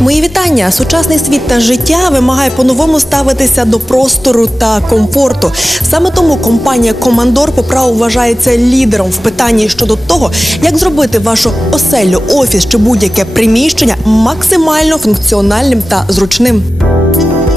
Мої вітання. Сучасний світ та життя вимагає по-новому ставитися до простору та комфорту. Саме тому компанія Командор по праву вважається лідером в питанні щодо того, як зробити вашу оселю, офіс чи будь-яке приміщення максимально функціональним та зручним.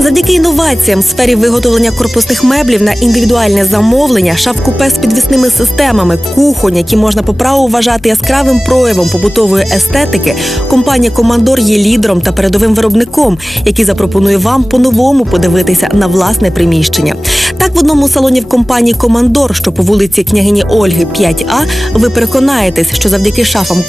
Завдяки інноваціям в сфері виготовлення корпусних меблів на індивідуальне замовлення, шаф-купе з підвісними системами, кухонь, які можна по праву вважати яскравим проявом побутової естетики, компанія Командор є лідером та передовим виробником, який запропонує вам по-новому подивитися на власне приміщення. Так, в одному з салонів компанії Командор, що по вулиці княгині Ольги 5А, ви переконаєтесь, що завдяки шафам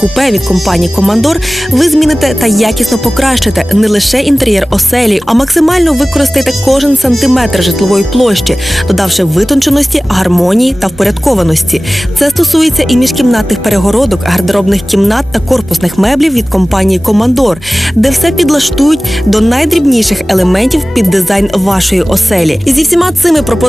купе від компанії Командор ви зміните та якісно покращите не лише інтер'єр оселі, а максимально використаєте кожен сантиметр житлової площі, додавши витонченості, гармонії та впорядкованості. Це стосується і міжкімнатних перегородок, гардеробних кімнат та корпусних меблів від компанії Командор, де все підлаштують до найдрібніших елементів під дизайн вашої оселі. І зі всіма цими пропозиціями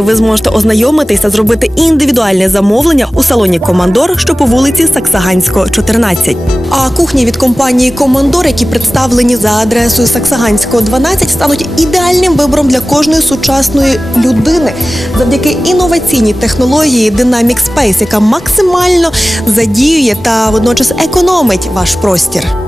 ви зможете ознайомитись та зробити індивідуальне замовлення у салоні Командор, що по вулиці Саксаганського, 14. А кухні від компанії Командор, які представлені за адресою Саксаганського 12, стануть ідеальним вибором для кожної сучасної людини завдяки інноваційній технології Dynamic Space, яка максимально задіює та водночас економить ваш простір.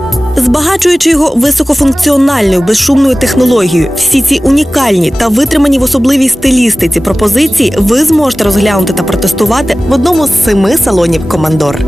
Збагачуючи його високофункціональною безшумною технологією, всі ці унікальні та витримані в особливій стилістиці пропозиції ви зможете розглянути та протестувати в одному з семи салонів Командор.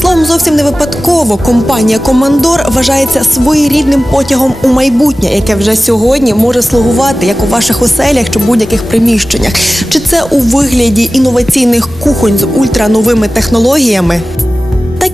Словом, зовсім не випадково компанія Командор вважається своєрідним потягом у майбутнє, яке вже сьогодні може слугувати як у ваших оселях чи будь-яких приміщеннях. Чи це у вигляді інноваційних кухонь з ультрановими технологіями?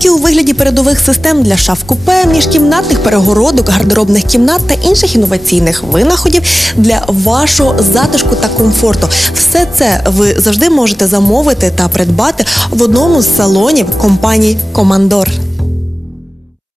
Так і у вигляді передових систем для шаф-купе, міжкімнатних перегородок, гардеробних кімнат та інших інноваційних винаходів для вашого затишку та комфорту. Все це ви завжди можете замовити та придбати в одному з салонів компанії Командор.